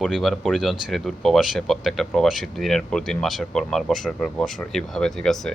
পরিবার, পরিজন ছেড়ে দূর প্রবাসে, প্রত্যেকটা প্রবাসী দিনের পর দিন, মাসের পর মাস, বছরের পর বছর এইভাবে ঠিক আছে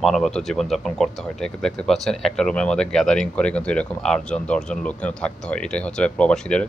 মানবত জীবনযাপন করতে হয়। এটাকে দেখতে পাচ্ছেন, একটা রুমের মধ্যে গ্যাদারিং করে কিন্তু এরকম আটজন, দশজন লোক কিন্তু থাকতে হয়। এটাই হচ্ছে প্রবাসীদের,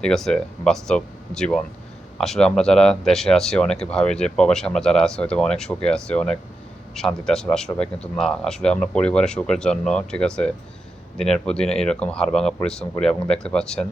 ঠিক আছে, বাস্তব জীবন। আসলে আমরা যারা দেশে আছি, অনেকে ভাবে যে প্রবাসে আমরা যারা আছি হয়তো অনেক সুখে আছি, অনেক শান্তিতে আসলে আসলে ভাই কিন্তু না। আসলে আমরা পরিবারের সুখের জন্য, ঠিক আছে, দিনের পর দিন এইরকম হাড়ভাঙা পরিশ্রম করি এবং দেখতে পাচ্ছেন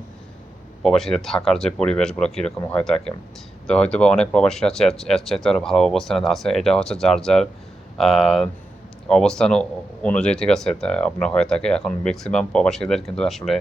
প্রবাসীদের থাকার যে পরিবেশগুলো কীরকম হয় থাকে তো হয়তো বা অনেক প্রবাসী আছে এর- চাইতে আরও ভালো অবস্থানে আছে। এটা হচ্ছে যার যার অবস্থান অনুযায়ী ঠিক আছে আপনার হয়ে থাকে এখন ম্যাক্সিমাম প্রবাসীদের কিন্তু আসলে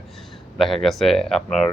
দেখা গেছে আপনার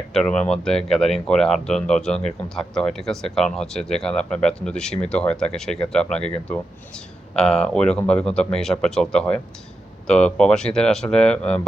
একটা রুমের মধ্যে গ্যাদারিং করে আটজন, দশজন এরকম থাকতে হয় ঠিক আছে। কারণ হচ্ছে যেখানে আপনার বেতন যদি সীমিত হয়ে থাকে সেই ক্ষেত্রে আপনাকে কিন্তু ওই রকমভাবে কিন্তু আপনার হিসাব করে চলতে হয়। তো প্রবাসীদের আসলে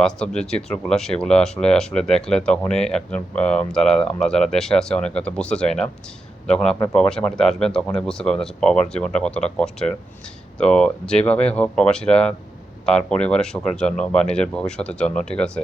বাস্তব যে চিত্রগুলো সেগুলো আসলে আসলে দেখলে তখনই একজন যারা, আমরা যারা দেশে আছি অনেকে হয়তো বুঝতে চাই না। যখন আপনি প্রবাসী মাটিতে আসবেন তখনই বুঝতে পারবেন যে প্রবাস জীবনটা কতটা কষ্টের। তো যেভাবে হোক প্রবাসীরা তার পরিবারের সুখের জন্য বা নিজের ভবিষ্যতের জন্য, ঠিক আছে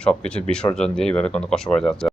সব কিছু বিসর্জন দিয়ে এইভাবে কোনো কষ্ট করে যাচ্ছে।